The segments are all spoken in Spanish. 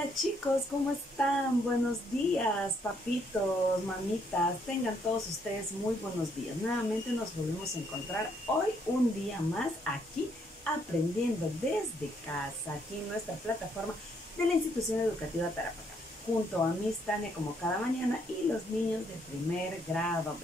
Hola chicos, ¿cómo están? Buenos días, papitos, mamitas. Tengan todos ustedes muy buenos días. Nuevamente nos volvemos a encontrar hoy un día más aquí aprendiendo desde casa, aquí en nuestra plataforma de la institución educativa Tarapacá, junto a Miss Tania como cada mañana y los niños de primer grado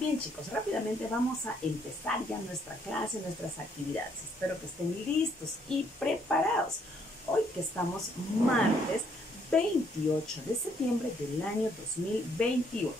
Bien chicos, rápidamente vamos a empezar ya nuestra clase, nuestras actividades. Espero que estén listos y preparados hoy que estamos martes 28 de septiembre del año 2021.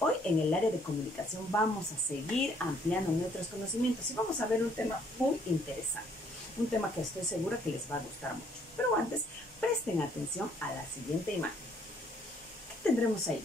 Hoy en el área de comunicación vamos a seguir ampliando nuestros conocimientos y vamos a ver un tema muy interesante, un tema que estoy segura que les va a gustar mucho. Pero antes, presten atención a la siguiente imagen. ¿Qué tendremos ahí?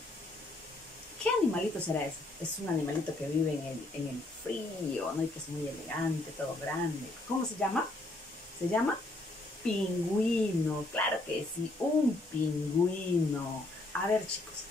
¿Qué animalito será ese? Es un animalito que vive en el, en el frío, ¿no? Y que es muy elegante, todo grande. ¿Cómo se llama? Se llama pingüino, claro que sí, un pingüino. A ver chicos,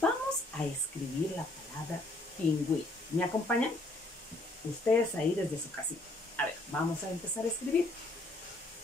vamos a escribir la palabra pingüino. ¿Me acompañan? Ustedes ahí desde su casita. A ver, vamos a empezar a escribir.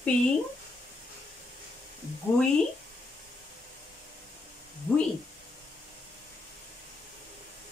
Ping, gui, gui,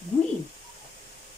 gui.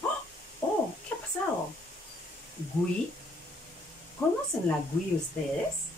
Oh, oh, ¿qué ha pasado? Gui. ¿Conocen la gui ustedes?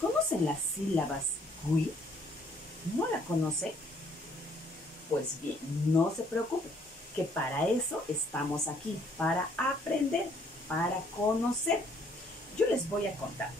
¿Conocen las sílabas GUI? ¿No la conoce? Pues bien, no se preocupe, que para eso estamos aquí, para aprender, para conocer. Yo les voy a contar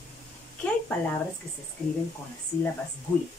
que hay palabras que se escriben con las sílabas GUI,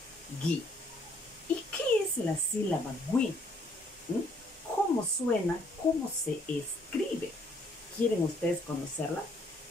GUI. ¿Y qué es la sílaba GUI? ¿Mm? ¿Cómo suena? ¿Cómo se escribe? ¿Quieren ustedes conocerla?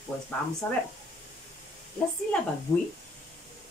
Pues vamos a ver. La sílaba GUI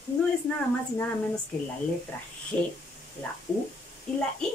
no es nada más y nada menos que la letra G, la U y la I,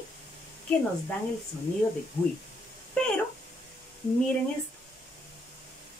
que nos dan el sonido de GUI. Pero, miren esto.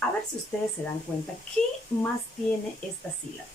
A ver si ustedes se dan cuenta, ¿qué más tiene esta sílaba?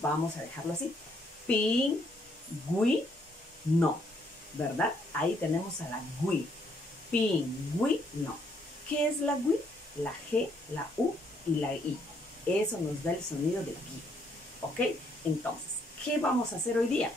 Vamos a dejarlo así. Pin, GUI, no. ¿Verdad? Ahí tenemos a la GUI. Pin, GUI, no. ¿Qué es la GUI? La G, la U y la I. Eso nos da el sonido de GUI. ¿Ok? Entonces, ¿qué vamos a hacer hoy día?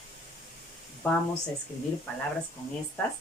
Vamos a escribir palabras con estas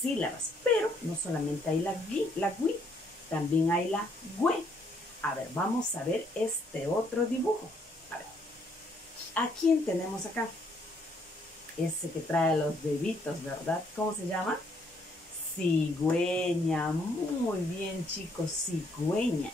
sílabas, pero no solamente hay la gui, la gui, también hay la güe. A ver, vamos a ver este otro dibujo. A ver, ¿a quién tenemos acá? Ese que trae los bebitos, ¿verdad? ¿Cómo se llama? Cigüeña. Muy bien, chicos, cigüeña.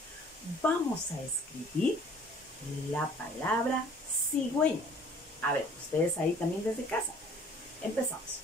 Vamos a escribir la palabra cigüeña. A ver, ustedes ahí también desde casa. Empezamos.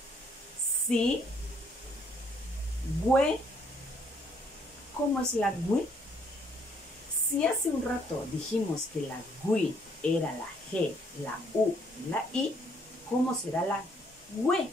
Si, güe. ¿Cómo es la güe? Si hace un rato dijimos que la güe era la G, la U y la I, ¿cómo será la güe?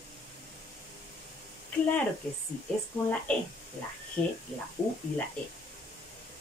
Claro que sí, es con la E, la G, la U y la E.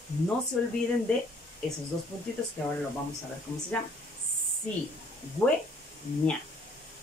No se olviden de esos dos puntitos que ahora lo vamos a ver cómo se llama. Cigüeña.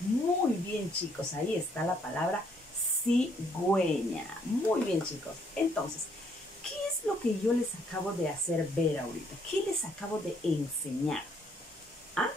Muy bien, chicos, ahí está la palabra cigüeña. Muy bien, chicos. Entonces, ¿qué es lo que yo les acabo de hacer ver ahorita? ¿Qué les acabo de enseñar? ¿Ah?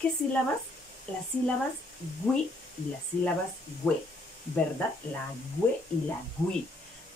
¿Qué sílabas? Las sílabas gui y las sílabas güe, ¿verdad? La güe y la gui.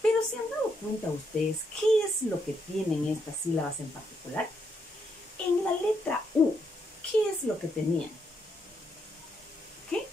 Pero ¿se han dado cuenta ustedes qué es lo que tienen estas sílabas en particular? En la letra U, ¿qué es lo que tenían? ¿Qué?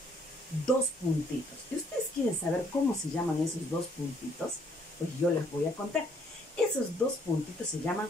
Dos puntitos. ¿Y ustedes quieren saber cómo se llaman esos dos puntitos? Pues yo les voy a contar. Esos dos puntitos se llaman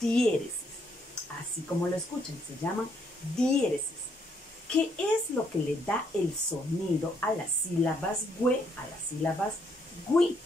diéresis. Así como lo escuchan, se llaman diéresis. ¿Qué es lo que le da el sonido a las sílabas güe, a las sílabas gui?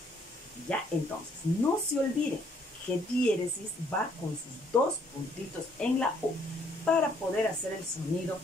¿Ya? Entonces, no se olviden que diéresis va con sus dos puntitos en la U para poder hacer el sonido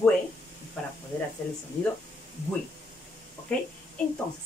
güe y para poder hacer el sonido gui. ¿Ok? Entonces,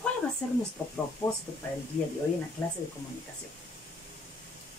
¿cuál va a ser nuestro propósito para el día de hoy en la clase de comunicación?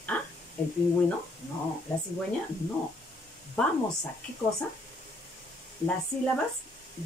¿Ah? ¿El pingüino? No. ¿La cigüeña? No. Vamos a, ¿qué cosa? Las sílabas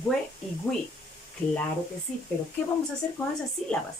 güe y gui. Claro que sí, pero ¿qué vamos a hacer con esas sílabas?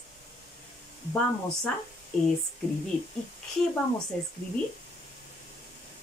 Vamos a escribir. ¿Y qué vamos a escribir?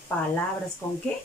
Palabras con qué?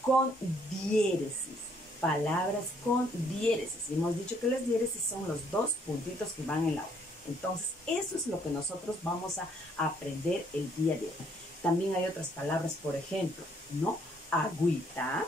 Con diéresis. palabras con diéresis. Hemos dicho que las diéresis son los dos puntitos que van en la O. Entonces, eso es lo que nosotros vamos a aprender el día de hoy. También hay otras palabras, por ejemplo, ¿no? Agüita,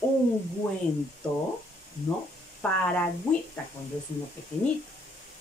ungüento, ¿no? Paragüita, cuando es uno pequeñito,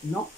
¿no?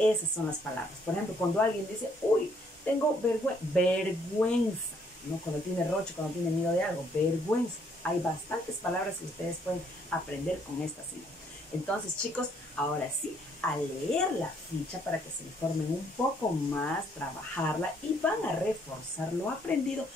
Esas son las palabras. Por ejemplo, cuando alguien dice, uy, tengo vergüenza, ¿no? Cuando tiene roche, cuando tiene miedo de algo, vergüenza. Hay bastantes palabras que ustedes pueden aprender con esta sílaba. Entonces, chicos, ahora sí, a leer la ficha para que se informen un poco más, trabajarla y van a reforzar lo aprendido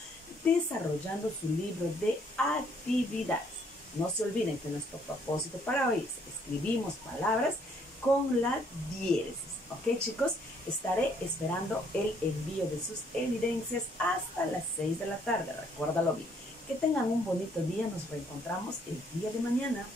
desarrollando su libro de actividades. No se olviden que nuestro propósito para hoy es escribimos palabras con la diéresis. ¿Ok chicos? Estaré esperando el envío de sus evidencias hasta las 6 de la tarde. Recuérdalo bien. Que tengan un bonito día. Nos reencontramos el día de mañana.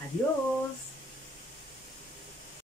Adiós.